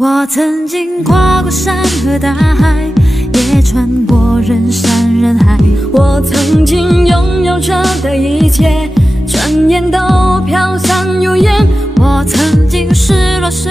我曾经跨过山和大海，也穿过人山人海。我曾经拥有着的一切，转眼都飘散如烟。我曾经失落失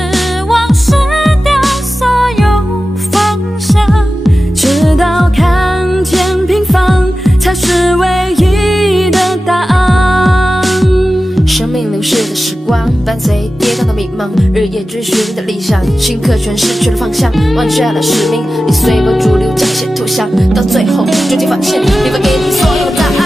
时光，伴随跌宕的迷茫，日夜追寻的理想，顷刻全失去了方向，忘却了使命，你随波逐流，展现投降，到最后终究发现，没法给你所有答案。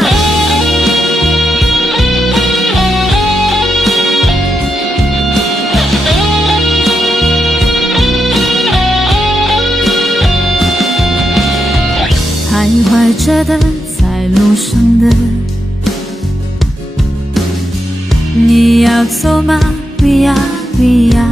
徘徊着的，在路上的，你要走吗？Via Via，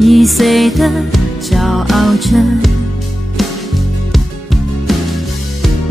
易碎的，骄傲着，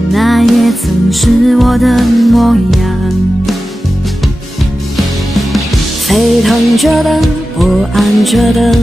那也曾是我的模样。沸腾着的，不安着的，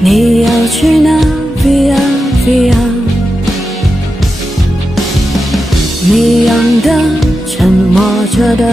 你要去哪的，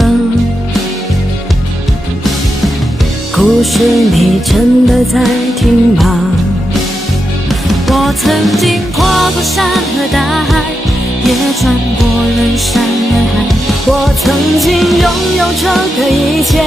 故事你真的在听吗？我曾经跨过山和大海，也穿过人山人海。我曾经拥有着的一切，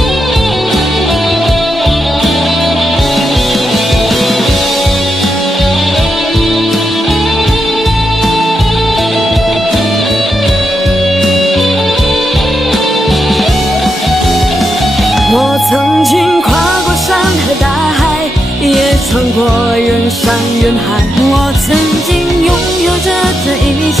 曾经跨过山和大海，也穿过人山人海。我曾经拥有着的一切，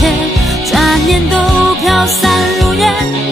转眼都飘散如烟。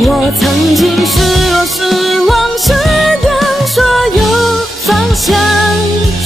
我曾经失落失望失掉所有方向，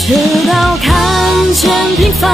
直到看见平凡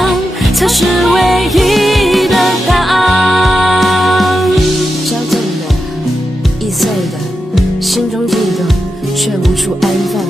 才是唯一的答案。处安放，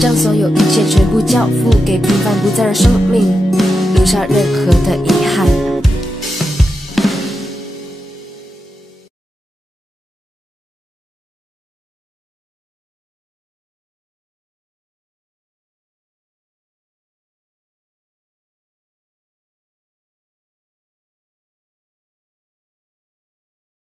将所有一切全部交付给平凡，不再让生命留下任何的遗憾。